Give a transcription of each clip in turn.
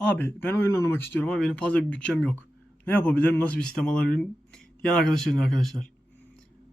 Abi ben oyun oynamak istiyorum ama benim fazla bir bütçem yok. Ne yapabilirim? Nasıl bir sistem alabilirim? Diyen arkadaşlarım arkadaşlar.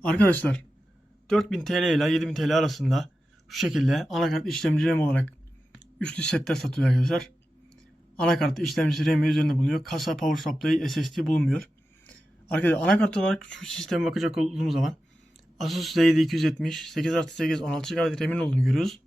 Arkadaşlar 4000 TL ile 7000 TL arasında şu şekilde anakart işlemci RAM olarak üçlü setler satılıyor arkadaşlar. Anakart işlemcisi RAM üzerinde bulunuyor. Kasa, power supply, SSD bulunmuyor. Arkadaşlar anakart olarak şu sisteme bakacak olduğumuz zaman Asus Z270 8 artı 8 16 GB RAM'in olduğunu görüyoruz.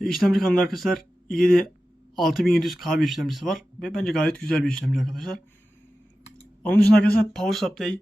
E, İşlemci kanalı arkadaşlar i7 6700K bir işlemcisi var ve bence gayet güzel bir işlemci arkadaşlar. Onun dışında arkadaşlar Power Supply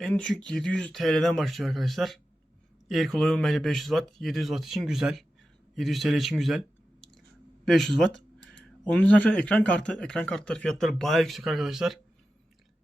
en düşük 700 TL'den başlıyor arkadaşlar. Air kolay olmayla 500 Watt, 700 Watt için güzel. 700 TL için güzel. 500 Watt. Onun dışında arkadaşlar ekran kartı, ekran kartları fiyatları bayağı yüksek arkadaşlar.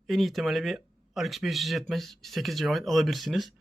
En ihtimalle bir RX 570 8 GB alabilirsiniz.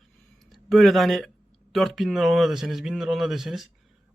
Böyle de hani 4000 lira ona deseniz, 1000 lira ona deseniz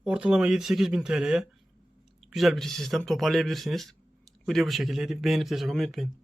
ortalama 7-8 bin TL'ye güzel bir sistem toparlayabilirsiniz. Video bu şekildeydi. Beğenip destek olmayı unutmayın.